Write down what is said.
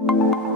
you